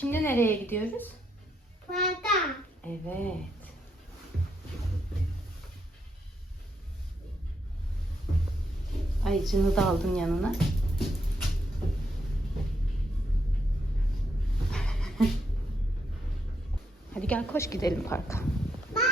Şimdi nereye gidiyoruz? Parka. Evet. Ayıcını da aldın yanına. Hadi gel koş gidelim parka. Baba.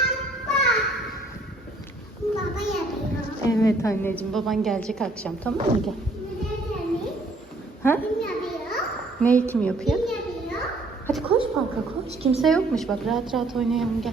Baba yapıyor. Evet anneciğim baban gelecek akşam tamam mı gel. Ha? Kim yapıyor? Neyi kim yapıyor? Kim yapıyor? Hadi koş parka koş. Kimse yokmuş bak rahat rahat oynayalım gel.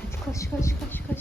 Hadi koş koş koş koş.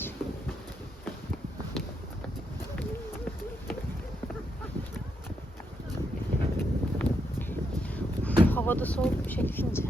Havada soğukmuş Elif'ince.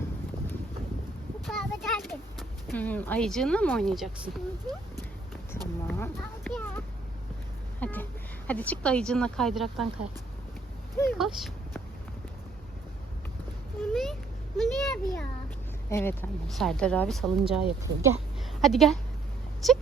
Baba geldi. Hmm, ayıcığınla mı oynayacaksın? Tamam. Hadi. Hadi çık da ayıcığınla kaydıraktan kay. Koş. Mami, Mami yapıyor. Evet annem. Serdar abi salıncağı yapıyor. Gel. Hadi gel. Çık.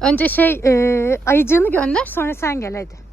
Önce şey e, ayıcığını gönder sonra sen gel hadi.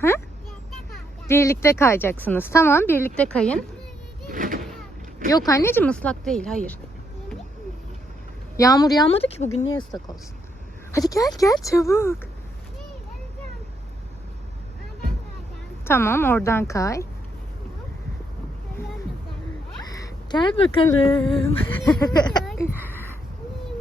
Ha? Birlikte kayacaksınız. Tamam birlikte kayın. Yok anneciğim ıslak değil hayır. Yağmur yağmadı ki bugün niye ıslak olsun? Hadi gel gel çabuk. Tamam oradan kay. Gel bakalım.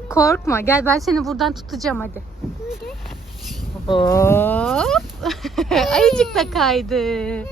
Korkma gel ben seni buradan tutacağım hadi. Hop. Ayıcık da kaydı.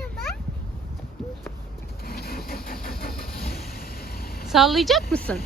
Sallayacak mısın?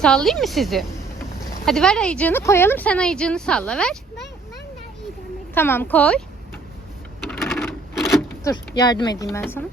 Sallayayım mı sizi? Hadi ver ayıcığını koyalım sen ayıcığını salla ver. Tamam koy. Dur yardım edeyim ben sana.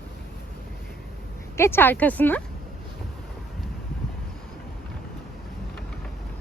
Geç arkasına.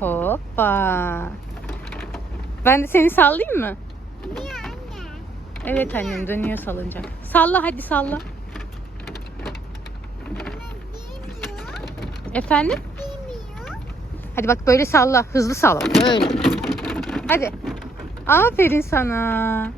Hoppa. Ben de seni sallayayım mı? Evet annem dönüyor salıncak. Salla hadi salla. Efendim? Hadi bak böyle salla. Hızlı salla. Böyle. Hadi. Aferin sana.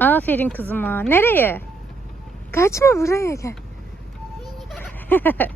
Aferin kızıma. Nereye? Kaçma buraya gel.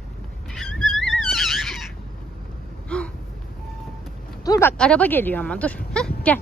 dur bak araba geliyor ama dur. Heh, gel.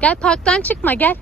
Gel parktan çıkma gel.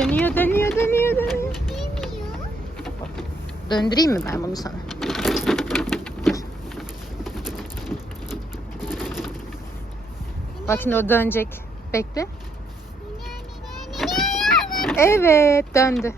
Dönüyor dönüyor dönüyor dönüyor. Döndüreyim mi ben bunu sana? Bak şimdi o dönecek. Bekle. Evet döndü.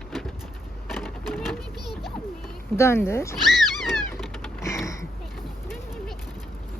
Döndür.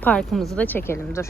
Parkımızı da çekelim dur.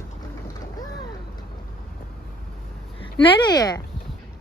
Nereye?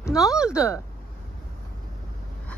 Ne oldu?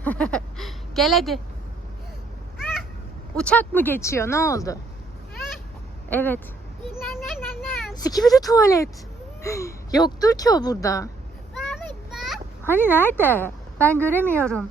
Gel hadi. Uçak mı geçiyor? Ne oldu? Evet. Sikibidi tuvalet. Yoktur ki o burada. Hani nerede? Ben göremiyorum.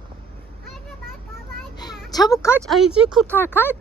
Çabuk kaç. Ayıcıyı kurtar kaç.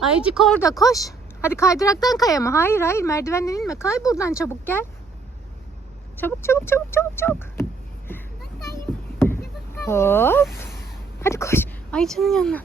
Ayıcık orada koş. Hadi kaydıraktan kay ama. Hayır hayır merdivenden inme. Kay buradan çabuk gel. Çabuk çabuk çabuk çabuk çabuk. Hop. Hadi koş. Ayıcının yanına.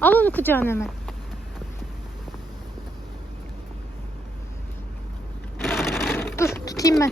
Al onu kucağına hemen. Dur tutayım ben.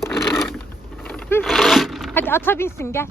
Hı. Hadi ata binsin gel.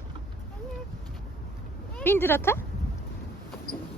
Bindir ata.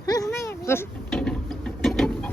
Hı. Dur.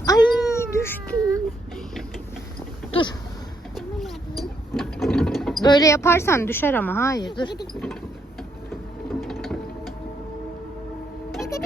Ay düştü. Dur. Böyle yaparsan düşer ama hayır dur.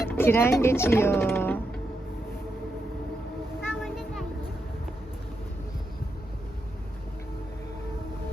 Tren geçiyor.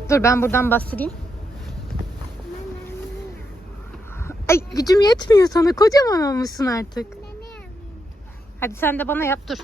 Dur ben buradan bastırayım. Ay gücüm yetmiyor sana. Kocaman olmuşsun artık. Hadi sen de bana yap dur.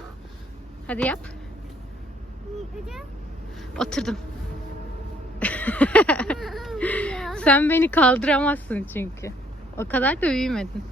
Hadi yap. Oturdum. Sen beni kaldıramazsın çünkü. O kadar da büyümedin.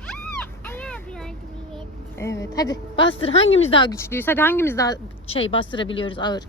Evet hadi bastır. Hangimiz daha güçlüyüz? Hadi hangimiz daha şey bastırabiliyoruz ağır.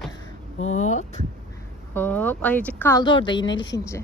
Hop. Hop. Ayıcık kaldı orada yine Elif İnci.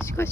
Koş koş.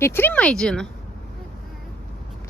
Getireyim mi ayıcığını?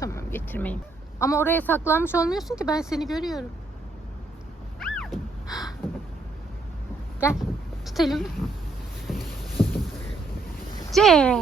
Tamam getirmeyeyim. Ama oraya saklanmış olmuyorsun ki ben seni görüyorum. Gel tut elimi. C.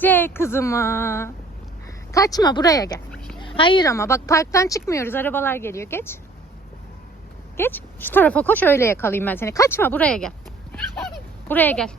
C kızıma. Kaçma buraya gel. Hayır ama bak parktan çıkmıyoruz. Arabalar geliyor. Geç. Geç. Şu tarafa koş öyle yakalayayım ben seni. Kaçma buraya gel. Buraya gel.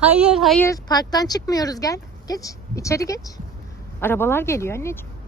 Hayır hayır parktan çıkmıyoruz gel. Geç içeri geç. Arabalar geliyor anneciğim.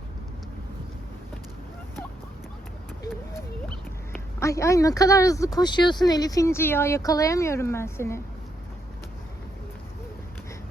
Ay ay ne kadar hızlı koşuyorsun Elif İnci ya yakalayamıyorum ben seni.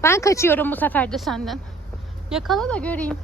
Ben kaçıyorum bu sefer de senden. Yakala da göreyim.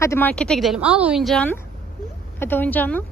Hadi markete gidelim. Al oyuncağını. Hadi oyuncağını.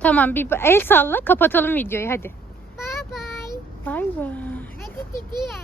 Tamam bir el salla kapatalım videoyu hadi. 弟弟。